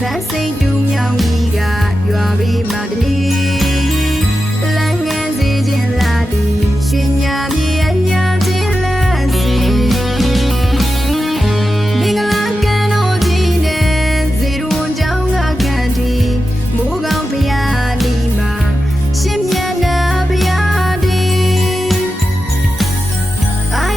ဖန်စိန်တူမြောင်ကြီးကရွာပေးမှတည်း